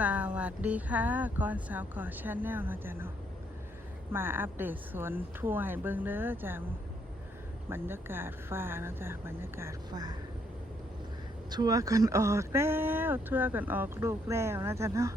สวัสดีค่ะก่อนสาวก่อชาแนลเนาะจ้ะเนาะมาอัปเดตสวนทั่วให้เบิ่งเด้อจ้ะบรรยากาศฟ้าเนาะจ้ะบรรยากาศฟ้าทั่วก่อนออกแล้วทั่วก่อนออกลูกแล้วนะจ้ะเนาะ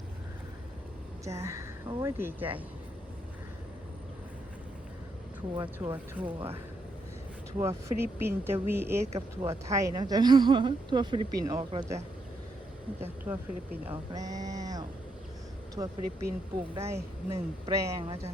จ้ะโอ้ยดีใจทัวทัวทัวทัวฟิลิปปินส์จะ vs กับทัวไทยนะจ๊ะทัวฟิลิปปินส์ออกแล้วจ้ะ นี่จะทั่วฟิลิปปินส์ออกแล้ว ทั่วฟิลิปปินส์ปลูกได้หนึ่งแปลงนะจ๊ะ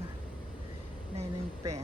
ในหนึ่งแปลง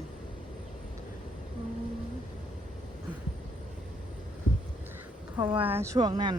เพราะว่าช่วงนั้น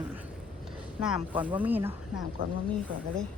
น้ำก่อนว่ามีเนาะน้ำก่อนว่ามีก่อนก็เลย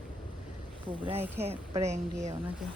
ปลูกได้แค่แปลงเดียวนะจ๊ะ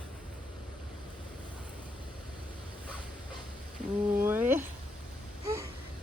อุ้ย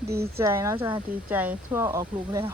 ดีใจเนาะจ้าดีใจทั่วออกลูกแล้ว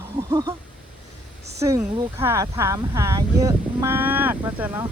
ซึ่งลูกค้าถามหาเยอะมากนะจ๊ะเนาะ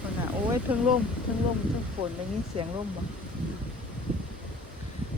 คนน่ะโอ้ยเพิ่งล่มเพิ่งล่มเพิ่งฝนได้ยินเสียงล่มบ่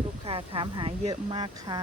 ลูกค้าถามหาเยอะมากค่ะ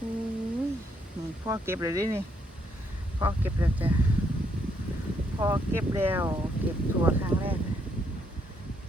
อุ้ยนี่พ่อเก็บเลยดินี่พ่อเก็บแล้วจ้ะพ่อเก็บแล้ว เก็บตัวครั้งแรก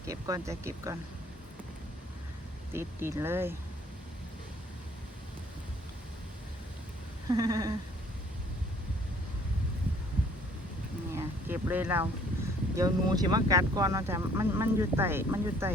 เก็บก่อนจะเก็บก่อน ติดดินเลยเนี่ยเก็บเลยเรา เดี๋ยวนูชิมากัดก่อนเนาะจ้ะมันมันอยู่ไตมันอยู่ไต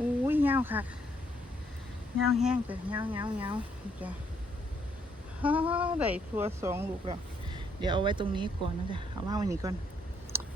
อุ้ยเงาค่ะเงาแห้งแต่เงาเงาเงาจ้ะฮ่าได้ทัวสองลูกแล้ว เดี๋ยวเอาไว้ตรงนี้ก่อนนะจ๊ะเอาว่างไว้นี่ก่อน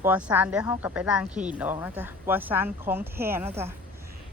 ปอซานเดี๋ยวเขากลับไปล้างขีดออกนะจ๊ะปอซานของแท้นะจ๊ะ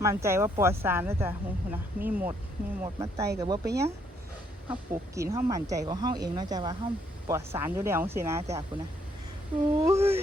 มั่นใจว่าปอดสารแล้วจ้ะโอ้โหนะมีหมดมีหมดมาไตกับว่าไปเนหยังเขาปลูกกินเขามั่นใจของเขาเองนะจ้ะว่าเขาปลอดสารอยู่แล้วสินะจ้ะคุณนะ ย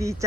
ดีใจ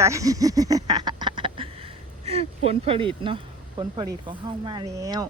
ผลผลิตเนาะผลผลิตของเขามาแล้ว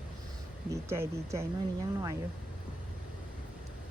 ดีใจดีใจน้อยนี้ยังหน่อยอยู่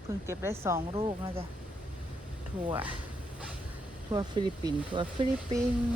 เพิ่งเก็บได้สองลูกนะจ๊ะถั่วถั่วฟิลิปปินส์ถั่วฟิลิปปินส์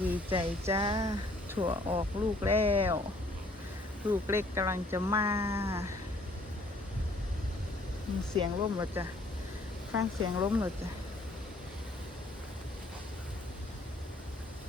ดีใจจ้าถั่วออกลูกแล้ว ลูกเล็กกำลังจะมาเสียงร่มเหรอจ้ะฟังเสียงร่มเหรอจ้ะ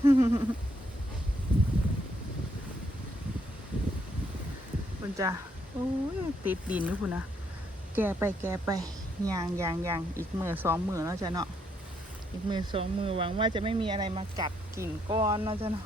คุณจ้ะโอ้ยติดดินนี่คุณนะแกไปแกไปยางยางยางอีกมือสองมือแล้วจ้ะเนาะอีกมือสองมือหวังว่าจะไม่มีอะไรมากัดกิ่งก้อนเนาะจ้ะเนาะ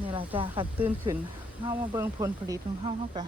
นี่เราจะขัดตื้นขึ้นเข้ามาเบิ่งผลผลิตของเข้าเข้ากัน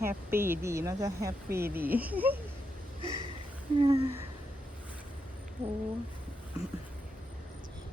แฮปปี้ดีเนาะจ้ะแฮปปี้ดีโอ้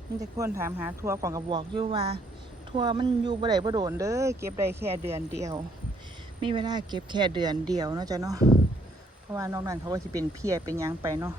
นี่จะควรถามหาทัวร์ก่อนกับบอกอยู่ว่าทัวร์มันอยู่บ่ได้บ่โดนเด้อเก็บได้แค่เดือนเดียว มีเวลาเก็บแค่เดือนเดียวเนาะจ้ะเนาะเพราะว่านอกนั้นเขาก็จะเป็นเพียเป็นยังไปเนาะ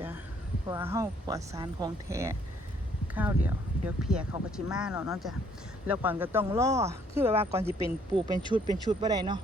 จ้ะเพราะว่าเฮาปลอดสารของแท้ข้าวเดียวเดี๋ยวเพียเขาก็จิมาแล้วเนาะจ้ะแล้วก่อนก็ต้องล่อคือแบบว่าก่อนจะเป็นปลูกเป็นชุดเป็นชุดบ่ได้เนาะ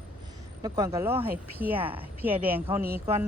แล้วก่อนก็ล่อให้เพียเพียแดงเขานี้ก่อน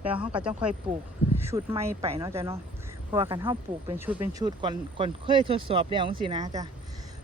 แล้วเฮาก็จะค่อยปลูกชุดใหม่ไปเนาะจ้ะเนาะ เพราะว่ากันเฮาปลูกเป็นชุดเป็นชุดก่อนก่อนเคยทดสอบแล้วจังซี่นะจ้ะ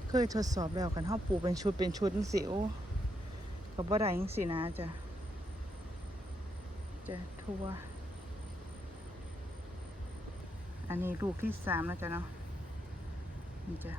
เคยทดสอบแล้วกันเฮาปลูกเป็นชุดเป็นชุดจังซี่โอ้ก็บ่ได้จังซี่นะจ้ะจะทั่ว อันนี้ลูกที่สามแล้วจ้ะเนาะนี่จ้ะ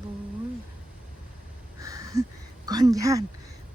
โอ้ยก่อนย่าน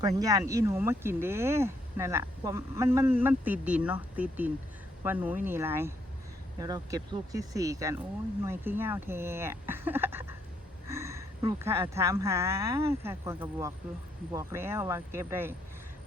ก่อนยานอีหนูมากินเด้นั่นแหละว่ามันมันมันติดดินเนาะติดดินว่าหนูนี่ไรเดี๋ยวเราเก็บลูกที่สี่กันโอ้ยหน่วยคือเงาแท้ลูกค้าถามหาค่ะคนก็บอกอยู่บอกแล้วว่าเก็บได้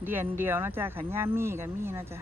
เดือนเดียวนะจ๊ะขันย่ามีกับมีนะจ๊ะ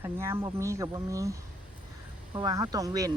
ขันย่าบ่มีกับบ่มี เพราะว่าเขาต้องเว้น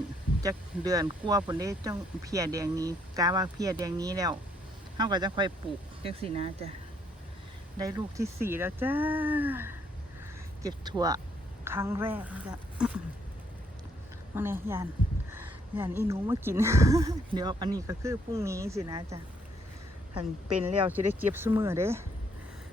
จากเดือนกลัวผลได้จ้องเพียแดงนี้กาว่าเพียแดงนี้แล้วเขาก็จะค่อยปลูกจังสินะจ๊ะ ได้ลูกที่สี่แล้วจ้า เก็บถั่วครั้งแรกนะจ๊ะมาเนี่ยยานย่างอีหนูมากิน เดี๋ยวอันนี้ก็คือพรุ่งนี้สินะจ๊ะหันเป็นแล้วจะได้เก็บเสมอเด้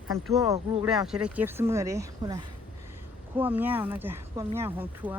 หันทั่วออกลูกแล้วจะได้เก็บเสมอเด้พูดนะควมเงาวนะจ๊ะควมเงาวของทั่ว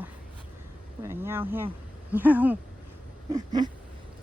พูดนะเงาแห้งเงา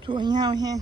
ทั่วเงาแห้ง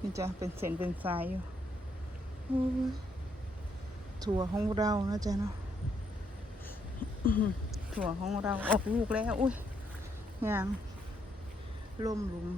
นี่จ้ะเป็นเส้นเป็นสายอยู่ ถั่วของเรานะจ๊ะเนาะถั่วของเราออกลูกแล้ว อุ้ยยางล่มหลุม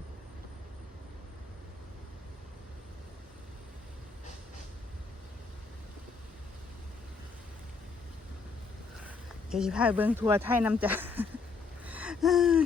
เดี๋ยวจะพาเบิ้งทัวร์ไทยน้ำจ้ะ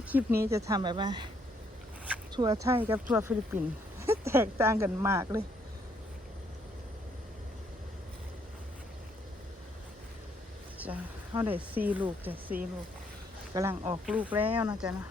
คลิปนี้จะทำแบบว่า ทัวร์ไทยกับทัวร์ฟิลิปปินส์แตกต่างกันมากเลย จ้ะเขาได้สี่ลูกจ้ะสี่ลูกกำลังออกลูกแล้วนะจ๊ะเนะ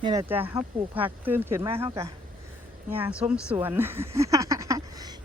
นี่แหละจ้ะเขาปลูกผักตื่นขึ้นมาเขากะยางส้มสวน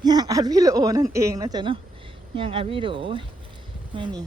ยางอัดวิดีโอนั่นเองนะจ๊ะเนาะยางอัดวิดีโอแม่นี่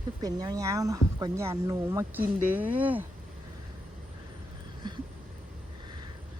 คือเป็นยาวๆเนาะก่อนยานหนูมากินเด้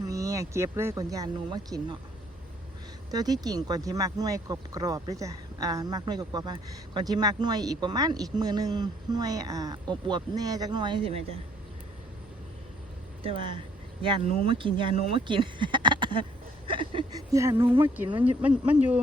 มีอะเก็บเลยก่อนยานหนูมากินเนาะ เจ้าที่จริงก่อนที่มักหน่วยกรอบกรอบด้วยจ้ะอ่ามักหน่วยกรอบกรอบก่อนที่มักหน่วยอีกประมาณอีกมือหนึ่งหน่วยอ่าอบอวบแน่จักหน่อยสิแม่จ้ะแต่ว่ายานหนูมากินยานหนูมากินยานหนูมากินมันอยู่มันมันอยู่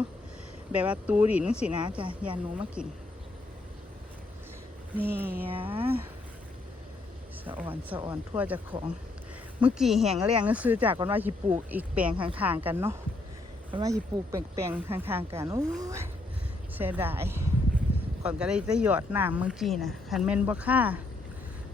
แบบว่าตูดินสินะจ้ะยานหนูมากินเนี่ยสะอ่อนสะอ่อนทั่วจากของ เมื่อกี้แห้งแรงก็ซื้อจากก่อนว่าที่ปลูกอีกแปลงข้างๆกันเนาะ เพราะว่าที่ปลูกแปลงๆข้างๆกันโอ้ยเสียดายก่อนก็ได้จะหยอดน้ำเมื่อกี้นะคันเมนบ่ค่า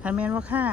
คันเมนบ่ค่า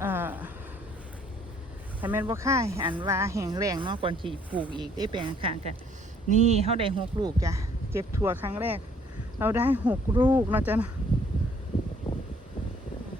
เอ่อคันเมนบ่ค่าอันว่าแห้งแรงเนาะก่อนที่ปลูกอีกได้แปลงข้างกัน นี่เขาได้หกลูกจ้ะเก็บถั่วครั้งแรก เราได้หกลูกเนาะจ้ะเนาะ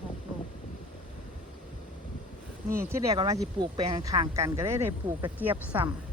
หกลูกนี่ที่แรกก็ว่าสิปลูกแปลงข้างกัน ก็ได้ได้ปลูกกระเจี๊ยบซ้ำ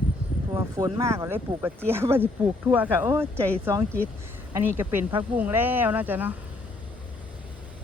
ว่าฝนมากก็เลยปลูกกระเจี๊ยบว่าสิปลูกทั่วค่ะ โอ้ใจสองจิต อันนี้ก็เป็นพักบุ้งแล้วเนาจะเนาะ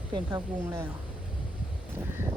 เป็นพักบุ้งแล้ว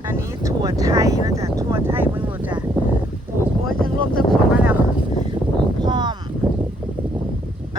อันนี้ถั่วไทยเนาะจ๊ะถั่วไทยมืองโลดจ้ะปลูกโอ้ยทั้งร่วมทั้งฝนมาแล้วปลูกพร้อม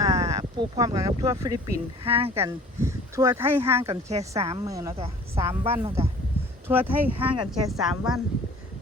อ่าปลูกพร้อมกันกับทั่วฟิลิปปินส์ห่างกันทั่วไทยห่างกันแค่สามมือเนาะจ๊ะสามวันเนาะจ๊ะทั่วไทยห่างกันแค่สามวัน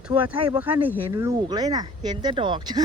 ทั่วไทยบ่คันได้เห็นลูกเลยนะเห็นแต่ดอกจ้ะ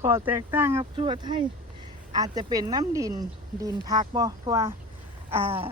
ขอแตกต่างครับทั่วไทยอาจจะเป็นน้ำดินดินพักบ่เพราะว่าอ่า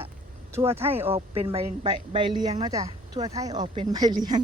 ทั่วไทยออกเป็นใบใบใบเลี้ยงเนาะจ้ะทั่วไทยออกเป็นใบเลี้ยง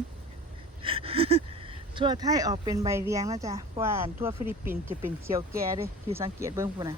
ทั่วไทยออกเป็นใบเลี้ยงเนาะจ้ะเพราะว่าทั่วฟิลิปปินส์จะเป็นเขียวแก่เด้ที่สังเกตเบิ่งพุ่นนะ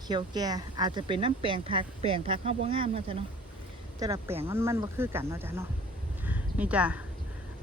เขียวแก่อาจจะเป็นน้ำแปลงพักแปลงพักเข้าบ่งามเนาะจ้ะเนาะจะละแปลงมันมันบ่คือกันเนาะจ้ะเนาะนี่จ้ะ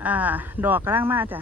อ่าดอกกำลังมาจ้ะ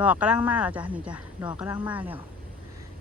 ดอกกำลังมาแล้วจ้ะนี่จ้ะดอกกำลังมาแล้ว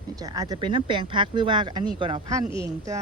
นี่จ้ะอาจจะเป็นน้ำแปลงพักหรือว่าอันนี้ก่อนเอาพันธุ์เองจะ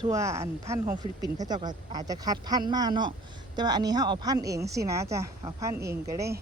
ทั่วอันพันธุ์ของฟิลิปปินส์เขาจ้าก็อาจจะคัดพันธุ์มาเนาะแต่ว่าอันนี้เขาเอาพันธุ์เองสินะจ้ะเอาพันธุ์เองก็เลย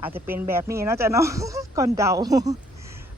อาจจะเป็นแบบนี้เนาะจ้ะเนาะก่อนเดา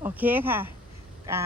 โอเคค่ะอ่า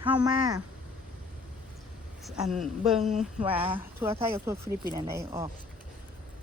เข้ามาอันเบิงว่าทั่วไทยกับทั่วฟิลิปปินส์อันใดออก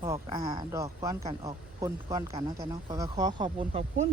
ออกอ่าดอกก้อนกันออกพลก้อนกันเนาะจ้ะเนาะขอขอขอบคุณขอบคุณ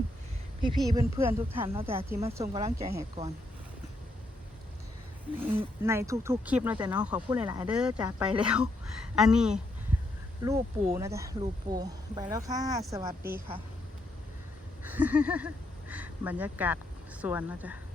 พี่ๆเพื่อนๆทุกท่านเนาะจ้ะที่มาส่งกำลังใจให้ก่อนในในทุกๆคลิปเนาะจ้ะเนาะขอพูดหลายๆเด้อจ้ะไปแล้ว อันนี้ลูกปูนะจ๊ะลูกปูไปแล้วค่ะ สวัสดีค่ะ บรรยากาศสวนเนาะจ้ะ